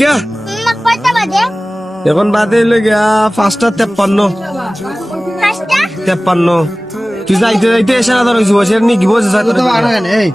গিয়া। এখন বাদে হইলে গিয়া পাঁচটা তেপ্পান্ন। তেপ্পান্ন। তুই যাইতে যাইতে এসে না ধর বসে নি কি বসে তো আরও এনে এই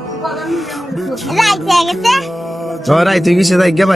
রাইতে গেছে যাই গিয়া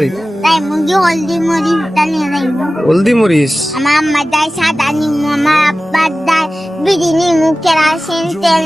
তাই মুগি হলদি মরি তালি রাইব হলদি মরিস আমার আম্মা দায় সাদা নিমু আমার আব্বা দায় বিড়ি নিমু কেরাসিন তেল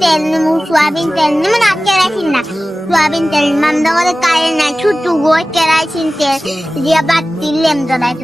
তেল নিমু সোয়াবিন তেল নিমু না কেরাসিন না সোয়াবিন তেল মামদা করে কারে না ছুটু গো কেরাসিন তেল দিয়া বাতি লেম জ্বলাই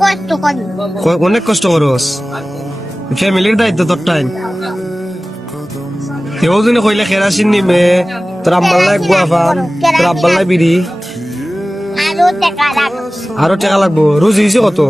কষ্ট করি অনেক কষ্ট করস ফ্যামিলির দায়িত্ব তোর টাইম কেউ যদি কইলে কেরাসিন নিমে তোর আব্বাল্লাই গুয়া পান তোর আব্বাল্লাই বিড়ি আরও টাকা লাগবো রোজ হয়েছে কত?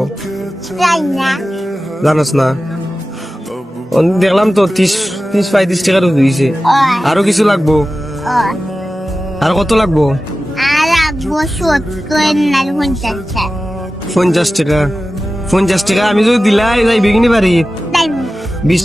জানোস না। দেখলাম তো ত্রিশ ত্রিশ পঁয়ত্রিশ টাকা রোজ হয়েছে আরও কিছু লাগবো? আর কত লাগবো? পঞ্চাশ টাকা। পঞ্চাশ টাকা। আমি যদি দিলাই যাই বেগিনি বাড়ি বিশ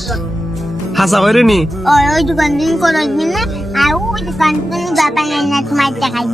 হাসা করে নি ওই ওই দোকান দিন করবি না আর ওই দোকান দিন বাবা নাই না তোমার দেখাই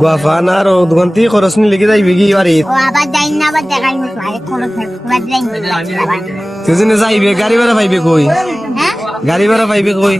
গুয়াফান আর দোকান থেকে খরচ নি লেগে যাই বেগি বাড়ি? ও আবার যাই না আবার দেখাই না খরচ আবার যাই না যাইবে গাড়ি ভাড়া পাইবে কই? হ্যাঁ? গাড়ি ভাড়া পাইবে কই?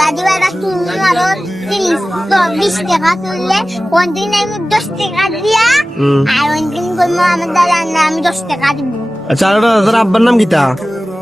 গাড়ি ভাড়া তুমি আরও তিরিশ তো বিশ টাকা তুললে কোনদিন আমি দশ টাকা দিয়া হুম। আর কোনদিন করব আমার দাদা আমি দশ টাকা দিব। আচ্ছা আর আব্বার নাম কিতা?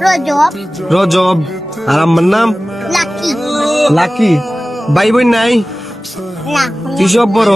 রজব। রজব। আর আম্মার নাম? লাকি। লাকি। ভাই বোন নাই? না। তুই সব বড়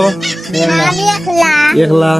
একলা।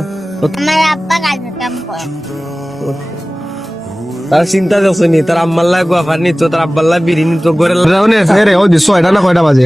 আমার আব্বা কাজে কাম করে। তার চিন্তা দেখছ নি? তার আম্মার লাই গুয়াফার নি তো তার আব্বার লাই বিড়ি নি তো ঘরে রাউনে ফেরে ওই ছয়টা না কয়টা বাজে?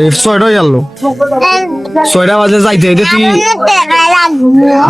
এই ছয়টা গেল। ছয়টা বাজে যাইতে হইতে তুই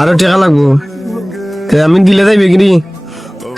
আরও টাকা লাগবো। আমি দিলে যাইবে কি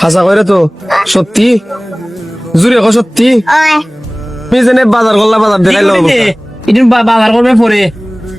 হাসা করে তো। সত্যি? জুড়ে কো সত্যি? যেনে বাজার করলা বাজার দেখাইলো এটা বাজার করবে পরে।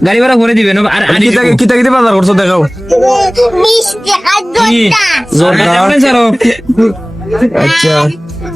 গাড়ি ভাড়া করে দিবেন আর কিতা কিতা কিতা বাজার করছ দেখাও। টাকা আচ্ছা।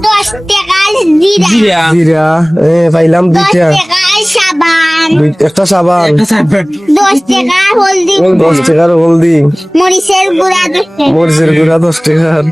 দশ টাকা জিরা। জিরা। জিরা। এ পাইলাম দশ দুইটা টাকা সাবান। দুই একটা সাবান। দশ টাকা হলদি। দশ টাকার হলদি। মরিচের গুঁড়া দশ টাকা মরিচের গুঁড়া দশ টাকার।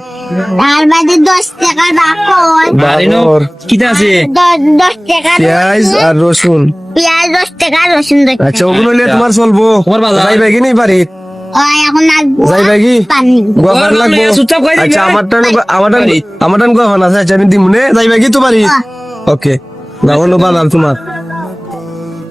তার বাদে দশ টাকার বাকর। বাবর কিতা আছে? দ- দশ টাকা পেঁয়াজ আর রসুন। পেঁয়াজ দশ টাকা রসুন দশ আচ্ছা ওগুলো নিয়ে তোমার চলবো। বাজার। যাইবে কি নেই বাড়ি?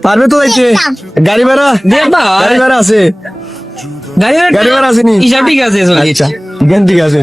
পারবে তো যাইতে? গাড়ি ভাড়া? গাড়ি ভাড়া আছে। গাড়ি গাড়ি ভাড়া আছে নি? হিসাব ঠিক আছে আচ্ছা ঠিক আছে।